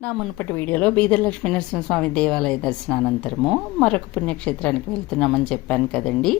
నా మునుపటి వీడియోలో బీదర్ లక్ష్మీ నరసింహస్వామి దేవాలయ దర్శనానంతరము మరొక పుణ్యక్షేత్రానికి వెళ్తున్నామని చెప్పాను కదండి.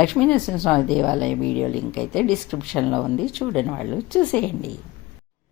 లక్ష్మీ నరసింహస్వామి దేవాలయ వీడియో లింక్ అయితే డిస్క్రిప్షన్లో ఉంది. చూడని వాళ్ళు చూసేయండి.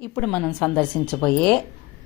ఇప్పుడు మనం సందర్శించబోయే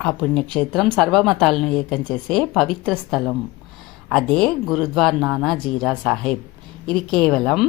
ఆ పుణ్యక్షేత్రం సర్వమతాలను ఏకం చేసే పవిత్ర స్థలం. అదే గురుద్వార్ నానా జీరా సాహెబ్. ఇది కేవలం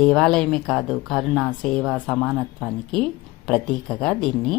దేవాలయమే కాదు కరుణ సేవ సమానత్వానికి ప్రతీకగా దీన్ని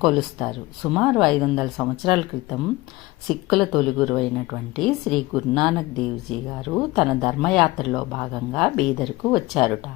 కొలుస్తారు. సుమారు ఐదు వందల సంవత్సరాల క్రితం సిక్కుల తొలి గురువు అయినటువంటి శ్రీ గురునానక్ దేవ్జీ గారు తన ధర్మయాత్రలో భాగంగా బీదర్కు వచ్చారుట.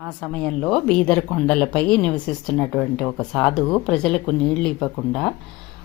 ఆ సమయంలో బీదర్ కొండలపై నివసిస్తున్నటువంటి ఒక సాధువు ప్రజలకు నీళ్ళు ఇవ్వకుండా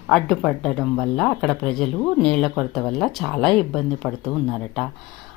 అడ్డుపడడం వల్ల అక్కడ ప్రజలు నీళ్ళ కొరత వల్ల చాలా ఇబ్బంది పడుతూ ఉన్నారట.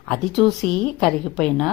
అది చూసి కరిగిపోయిన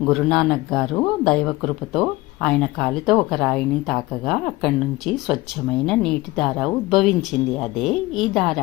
గురునానక్ గారు దైవకృపతో ఆయన కాలితో ఒక రాయిని తాకగా అక్కడి నుంచి స్వచ్ఛమైన నీటి ధార ఉద్భవించింది అదే ఈ ధార.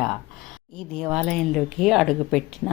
ఈ దేవాలయంలోకి అడుగుపెట్టిన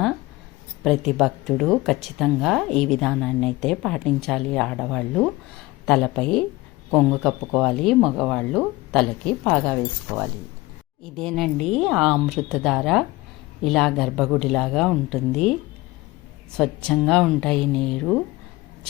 ప్రతి భక్తుడు ఖచ్చితంగా ఈ విధానాన్ని అయితే పాటించాలి. ఆడవాళ్ళు తలపై కొంగు కప్పుకోవాలి మగవాళ్ళు తలకి పాగా వేసుకోవాలి. ఇదేనండి ఆ అమృతధార ఇలా గర్భగుడిలాగా ఉంటుంది. స్వచ్ఛంగా ఉంటాయి నీరు.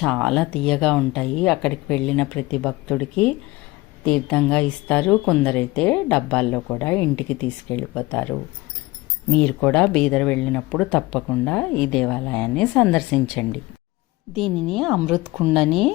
చాలా తీయగా ఉంటాయి. అక్కడికి వెళ్ళిన ప్రతి భక్తుడికి తీర్థంగా ఇస్తారు. కొందరైతే డబ్బాల్లో కూడా ఇంటికి తీసుకెళ్ళిపోతారు. మీరు కూడా బీదర్ వెళ్ళినప్పుడు తప్పకుండా ఈ దేవాలయాన్ని సందర్శించండి. దీనిని అమృత్ కుండని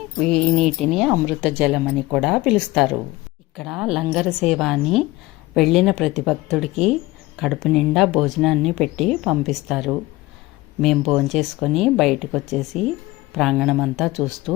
నీటిని అమృత జలం అని కూడా పిలుస్తారు. ఇక్కడ లంగర సేవ అని వెళ్ళిన ప్రతి భక్తుడికి కడుపు నిండా భోజనాన్ని పెట్టి పంపిస్తారు. మేము భోంచేసుకొని బయటకు వచ్చేసి ప్రాంగణం అంతా చూస్తూ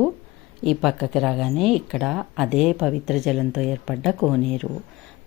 ఈ పక్కకి రాగానే ఇక్కడ అదే పవిత్ర జలంతో ఏర్పడ్డ కోనేరు.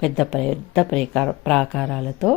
పెద్ద పెద్ద ప్రేకార ప్రాకారాలతో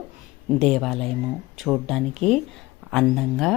దేవాలయము. చూడ్డానికి అందంగా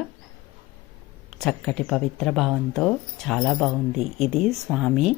చక్కటి పవిత్ర భావంతో చాలా బాగుంది. ఇది స్వామి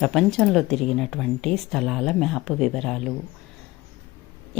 ప్రపంచంలో తిరిగినటువంటి స్థలాల మ్యాప్ వివరాలు.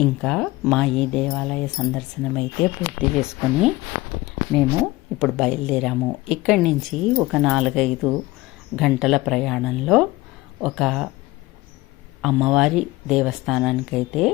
ఇంకా మా ఈ దేవాలయ సందర్శనమైతే పూర్తి చేసుకొని మేము ఇప్పుడు బయలుదేరాము. ఇక్కడి నుంచి ఒక నాలుగైదు గంటల ప్రయాణంలో ఒక అమ్మవారి దేవస్థానానికైతే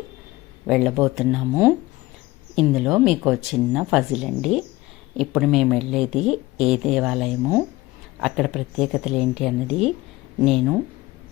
వెళ్ళబోతున్నాము. ఇందులో మీకు చిన్న ఫజిల్ అండి. ఇప్పుడు మేము వెళ్ళేది ఏ దేవాలయము? అక్కడ ప్రత్యేకతలు ఏంటి అన్నది నేను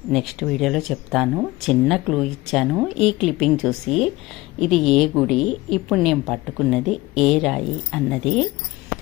నెక్స్ట్ వీడియోలో చెప్తాను. చిన్న క్లూ ఇచ్చాను. ఈ క్లిప్పింగ్ చూసి ఇది ఏ గుడి? ఇప్పుడు నేను పట్టుకున్నది ఏ రాయి అన్నది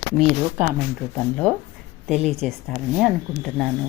మీరు కామెంట్ రూపంలో తెలియజేస్తారని అనుకుంటున్నాను.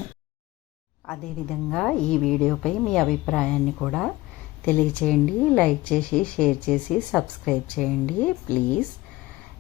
అదేవిధంగా ఈ వీడియోపై మీ అభిప్రాయాన్ని కూడా తెలియచేయండి. లైక్ చేసి షేర్ చేసి సబ్స్క్రైబ్ చేయండి ప్లీజ్.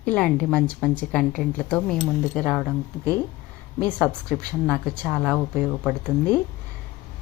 ఇలాంటి మంచి మంచి కంటెంట్లతో మీ ముందుకు రావడానికి మీ సబ్స్క్రిప్షన్ నాకు చాలా ఉపయోగపడుతుంది.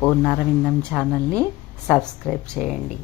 పూర్ణారవిందం ఛానల్ని సబ్స్క్రైబ్ చేయండి.